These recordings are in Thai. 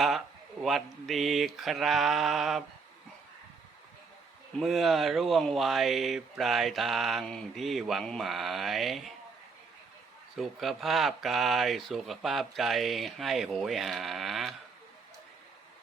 สวัสดีครับ เมื่อร่วงวัยปลายทางที่หวังหมาย สุขภาพกายสุขภาพใจให้โหยหา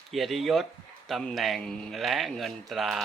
เกียรติยศตำแหน่งและเงินตรา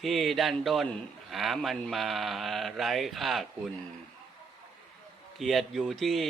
ที่ด้านด้นหามันมาไร้ค่าคุณ เกียรติอยู่ที่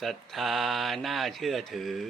ศรัทธาน่าเชื่อถือ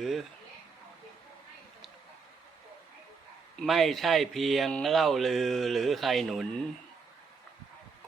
ไม่ใช่เพียงเล่าลือหรือใครหนุน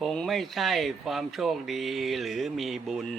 คงไม่ใช่ความโชคดีหรือมีบุญ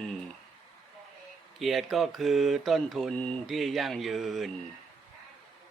เกียรติก็คือต้นทุนที่ยั่งยืน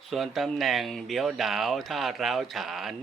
ส่วนตำแหน่งเดี๋ยวดาวถ้าร้าวฉาน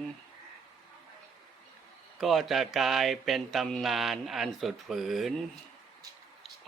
ก็จะกลายเป็นตำนานอันสุดฝืน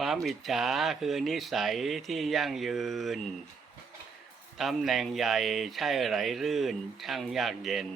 ความอิจฉาคือนิสัยที่ยั่งยืน ตำแหน่งใหญ่ใช่ไหลรื่นช่างยากเย็น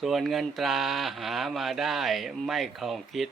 ส่วนเงินตราหามาได้ไม่คลองคิด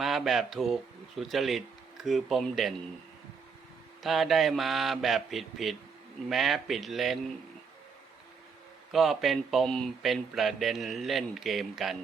มาแบบถูกสุจริตคือปมเด่น ถ้าได้มาแบบผิดผิดแม้ปิดเลนก็เป็นปมเป็นประเด็นเล่นเกมกัน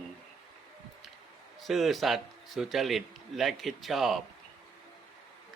ซื่อสัตย์ สุจริตและคิดชอบ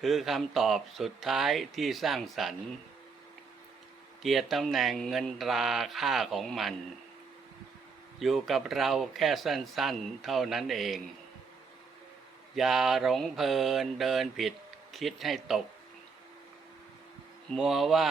คือคำตอบสุดท้ายที่สร้างสรรค์ เกียรติตำแหน่งเงินตราค่าของมัน อยู่กับเราแค่สั้นๆเท่านั้นเอง อย่าหลงเพลินเดินผิดคิดให้ตก มัวว่า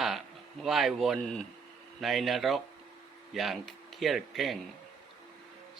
ว่ายวนในนรกอย่างเครียดเคร่ง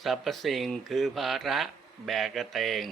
สรรพสิ่งคือภาระ แบกกระเตง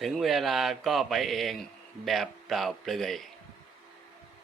ถึงเวลาก็ไปเองแบบเปล่าเปลือย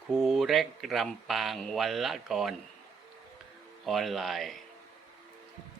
ครูเร็กรำปางวันละก่อน ออนไลน์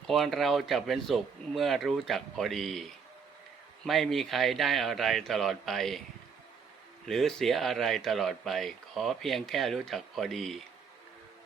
คนเราจะเป็นสุขเมื่อรู้จักพอดี ไม่มีใครได้อะไรตลอดไป หรือเสียอะไรตลอดไป ขอเพียงแค่รู้จักพอดี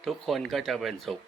ทุกคนก็จะเป็นสุข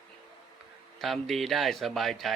ทำดีได้สบายใจ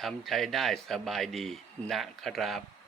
ทำใจได้สบายดีนะครับ